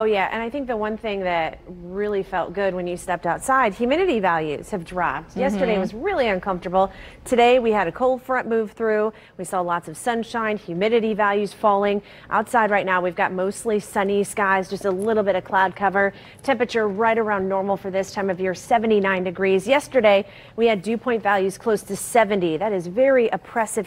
Oh, yeah. And I think the one thing that really felt good when you stepped outside, humidity values have dropped. Mm -hmm. Yesterday was really uncomfortable. Today we had a cold front move through. We saw lots of sunshine, humidity values falling. Outside right now, we've got mostly sunny skies, just a little bit of cloud cover. Temperature right around normal for this time of year, 79 degrees. Yesterday, we had dew point values close to 70. That is very oppressive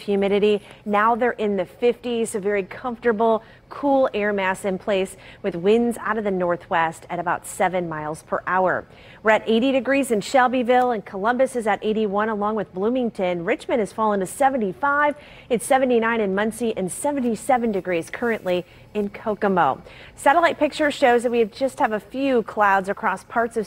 humidity. Now they're in the 50s, so very comfortable, cool air mass in place with winds out of the northwest at about 7 miles per hour. We're at 80 degrees in Shelbyville and Columbus is at 81 along with Bloomington. Richmond has fallen to 75. It's 79 in Muncie and 77 degrees currently in Kokomo. Satellite picture shows that we just have a few clouds across parts of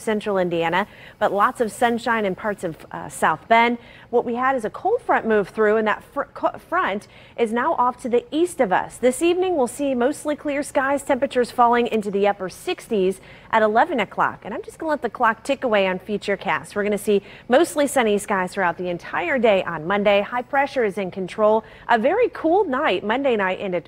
central Indiana, but lots of sunshine in parts of uh, South Bend. What we had is a cold front move through and that fr front is now off to the east of us. This evening we'll see mostly clear skies, temperatures falling into the upper 60s at 11 o'clock. And I'm just going to let the clock tick away on Futurecast. We're going to see mostly sunny skies throughout the entire day on Monday. High pressure is in control. A very cool night Monday night into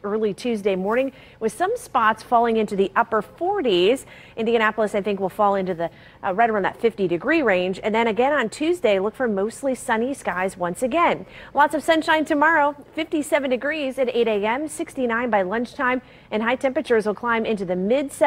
early Tuesday morning with some spots falling into the upper 40s. Indianapolis, I think, will fall into the uh, right around that 50 degree range. And then again on Tuesday, look for mostly sunny skies once again. Lots of sunshine tomorrow, 57 degrees at 8 a.m., 69 by lunchtime, and high temperatures will climb into the mid 70s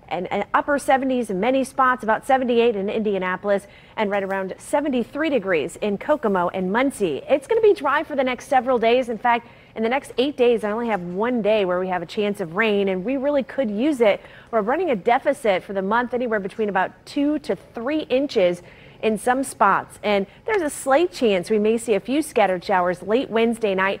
and, and upper 70s in many spots, about 78 in Indianapolis, and right around 73 degrees in Kokomo and Muncie. It's going to be dry for the next several days. In fact, in the next eight days, I only have one day where we have a chance of rain, and we really could use it. We're running a deficit for the month anywhere between about two to three inches in some spots. And there's a slight chance we may see a few scattered showers late Wednesday night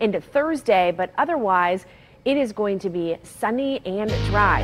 into Thursday, but otherwise, it is going to be sunny and dry.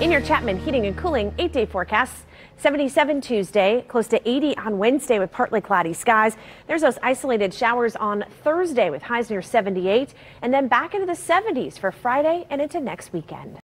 In your Chapman Heating and Cooling eight day forecast, 77 Tuesday, close to 80 on Wednesday with partly cloudy skies. There's those isolated showers on Thursday with highs near 78 and then back into the 70s for Friday and into next weekend.